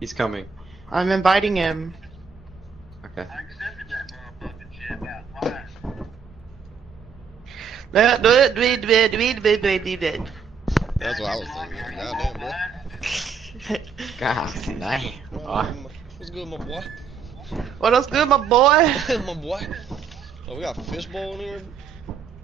He's coming. I'm inviting him. Okay. Uh. That's what I was thinking. Goddamn, bro. God damn. Um, What's good, my boy? What else good, my boy? my boy. Oh, we got fishbowl in here.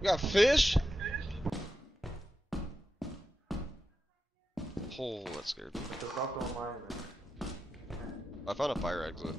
We got fish. Oh, that scared me. I found a fire exit.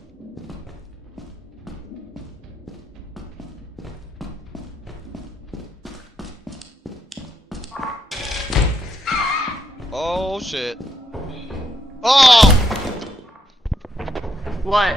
Oh shit. Oh! What?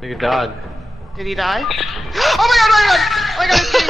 Nigga died. Did he die? Oh my god, oh my god! Oh my god, it's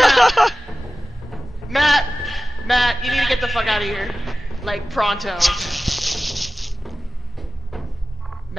Matt! Matt! Matt, you need to get the fuck out of here. Like, pronto.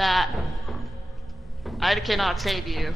Matt. I cannot save you.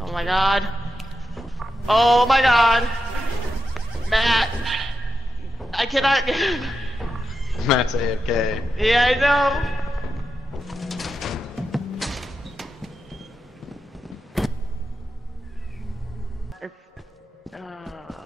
Oh my god. Oh my god. Matt. I cannot Matt's AFK. Yeah, I know.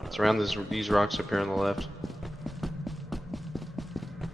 It's, around this, these rocks up here on the left.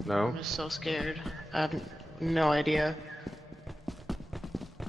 No? I'm just so scared. I have no idea.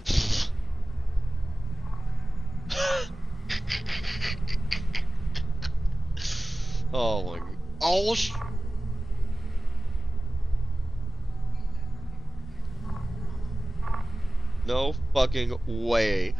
Oh my. god. Oh sh. No fucking way.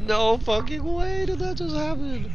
No fucking way did that just happen.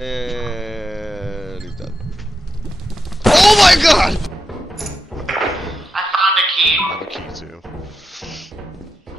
And he's dead. Oh my god! I found a key. I have a key too.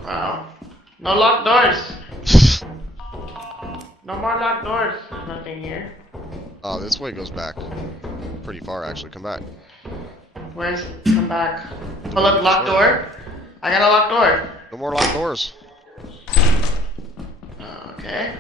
Wow. No locked doors. No more locked doors. There's nothing here. Oh, this way goes back. Pretty far, actually. Come back. Where's? Come back. Oh look, locked door. I got a locked door. No more locked doors. Okay.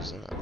Was that?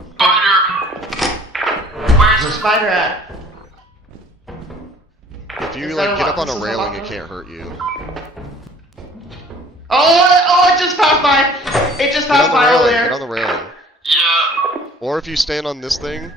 Where's the spider at? If you Is like get up on a railing, it can't hurt you. Oh, oh, it just passed by. It just passed by railing. there. Get on the railing. Yeah. Or if you stand on this thing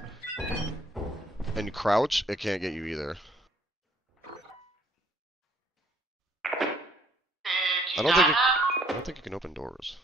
and crouch, it can't get you either. I don't think it, I don't think you can open doors.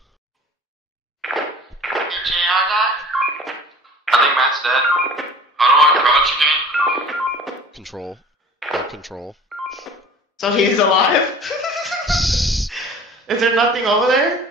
Think Matt's dead. How do I crouch again? Control. Yeah, control. So he's alive? Is there nothing over there?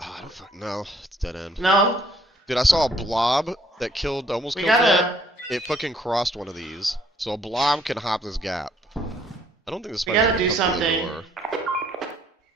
Oh, I don't fucking know. It's dead end. No. Dude, I saw a blob that killed, almost We killed Matt. gotta. It fucking crossed one of these. So a blob can hop this gap. I don't think this We spider gotta do come through the something.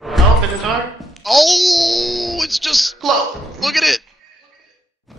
Oh, open the door. Oh, it's just Close. look at it.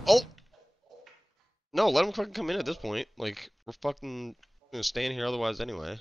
Oh, no, let him fucking come in at this point. Like we're fucking gonna stand here otherwise anyway.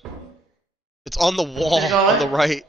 It's on the wall Did it go on the right.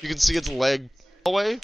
You can see its leg away.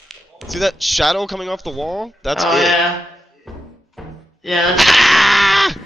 See that shadow coming off the wall? That's oh it. yeah. Yeah. Ah!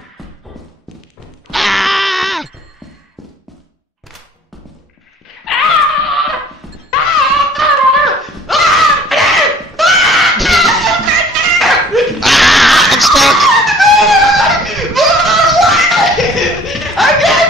I got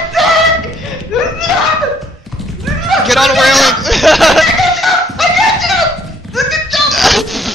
Get on the railing. I got you. Look at you.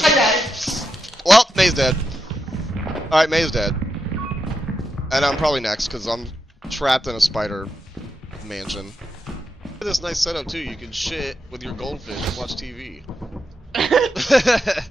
I got it. well, May's dead. All right, May's dead. And I'm probably next because I'm trapped in a spider mansion. Look at this nice setup too. You can shit with your goldfish and watch TV. it's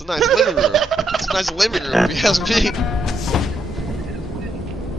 a nice living room. It's a nice living room, if you ask me.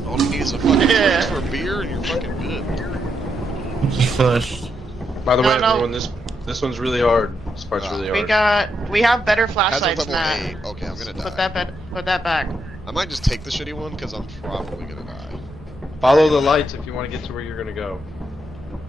All you need is a fucking Yeah. fridge for a beer and you're fucking good. Just finished. By the No, way, no. everyone, this this one's really hard. This part's Ah. really We got. We have better flashlights level now. Okay, I'm gonna die. Put that bed. Put that back. I might just take the shitty one because I'm probably gonna die. Follow the lights if you want to get to where you're gonna go.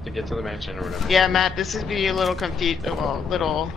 To get to the mansion or whatever. Yeah, Matt. This is be a little confused. Well, little.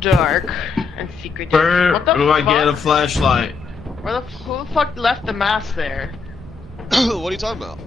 dark and secretive. Where what the do I get a flashlight? Where the who the fuck left the mask there? what are you talking about?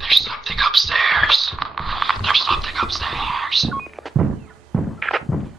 There's something upstairs. There's something upstairs.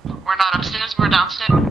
We're not upstairs. We're downstairs.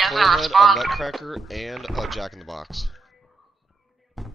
A hasn't coil head, a nutcracker, and a jack in the box. Dude,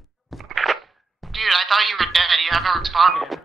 I thought you were dead. You haven't responded.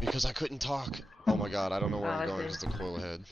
Because I couldn't talk. Oh my god, I don't know where Oh, I I'm going. see. It's the coil head.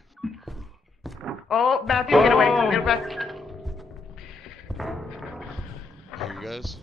Oh, Matthew, get away. Get back. Here, you guys.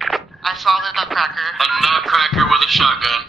I saw the nutcracker. A nutcracker with a shotgun.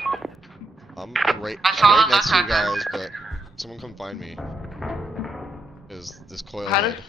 I'm right, I saw I'm right the next to you guys, but someone come find me. Is this coil How head?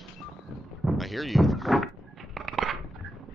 Hear you.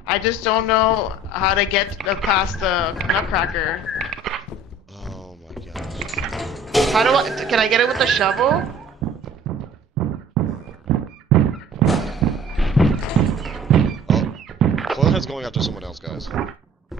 I just don't know how to get past the nutcracker. Oh my gosh. How do I? Can I get it with the shovel? Oh, coil head's going after someone else, guys. One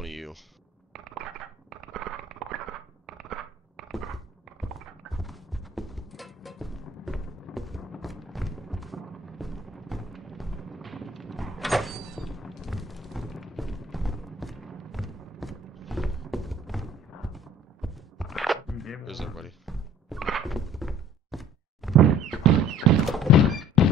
of you.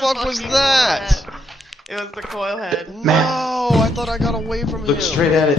Fuck was that? It was the coil head. No, I thought I got away from him. Look straight at it.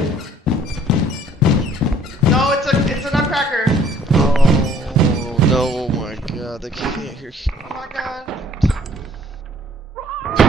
No, it's a it's a nutcracker. Oh no! Oh my god! They can't hear. Oh my god.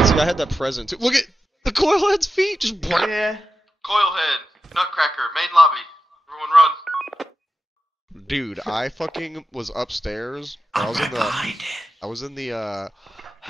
See, I had that present too. Look at the coil head's feet just. Blank. Yeah. Coil head, nutcracker, main lobby. Everyone run. Dude, I fucking was upstairs. I was in the. I was in the uh,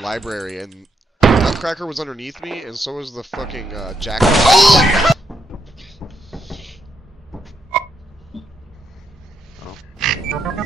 library and Nutcracker was underneath me, and so was the fucking uh, Jack. Oh!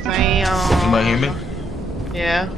Damn. Anybody hear me? Yeah.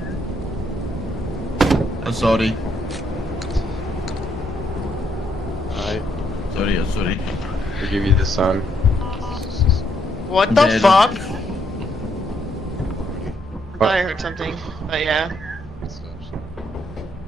Uh, sorry. I Sorry, uh, sorry. forgive you the sun. What the Dead. fuck? I thought I heard something. But yeah.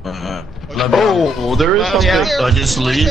Uh, love you. Oh, there is something. yeah. So I just leave?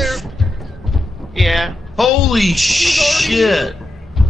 Yeah. Holy shit!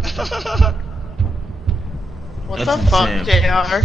What That's the fuck, insane. JR?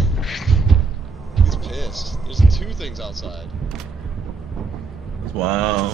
He's pissed. There's two things outside. Wow.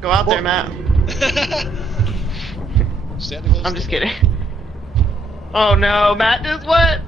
Go out there, Matt. Standing close I'm just kidding. Oh no, Matt just what?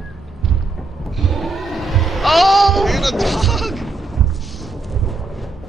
Oh!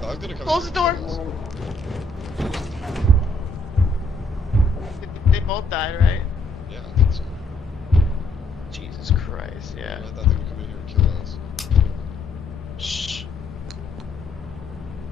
And a dog. Dog didn't come. Close the door. They both died, right? Yeah, I think so. Jesus Christ, yeah. I thought they would come in here and kill us. Shh.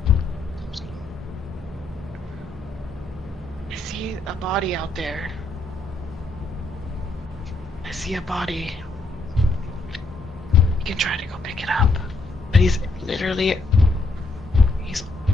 Close it up. I see a body out there. I see a body. You can try to go pick it up. But he's literally.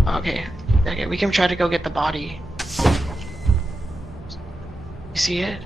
Okay. Okay, we can try to go get the body. You see it?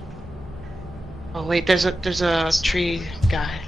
Oh wait, there's a there's a tree guy.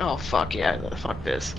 Oh fuck yeah, fuck this.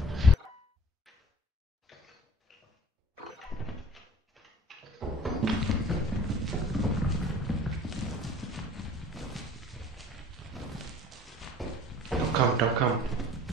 come, don't come.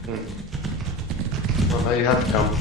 Hmm. Well, now you have to come.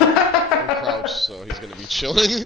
I'm so he's gonna be chilling.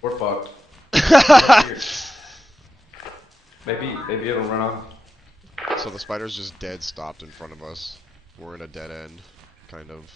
We're fucked. maybe, maybe it'll run off. so the spider's just dead stopped in front of us. We're in a dead end, kind of.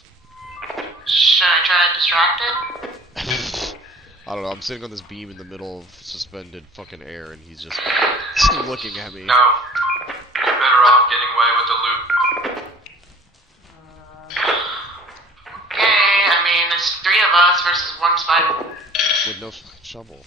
Should I try to distract it? I don't know, I'm sitting on this beam in the middle of suspended fucking air and he's just, just looking at me. No. Us versus one spider. With no shovel.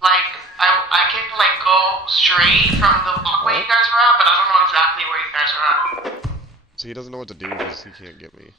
Like, I, I can, like, go straight from the walkway you guys were at, but I don't know exactly where you guys are at. So he doesn't know what to do because he can't get me.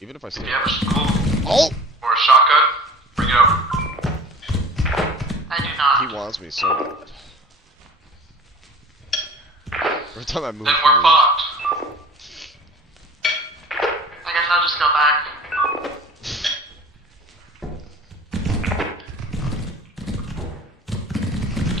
Even if I stay. a school Oh! or a shotgun? Bring it over. I do not. He wants me so bad. Every time I move, Then we're fucked. I guess I'll just go back.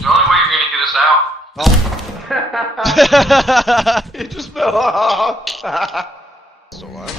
The only way you're gonna get us out It just fell off. Still alive?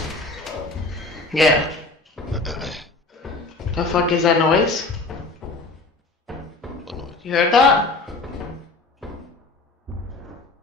Yeah. the fuck is that noise? What noise? You heard that?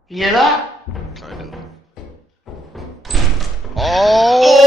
You hear that? Kind of. Oh!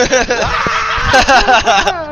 ah!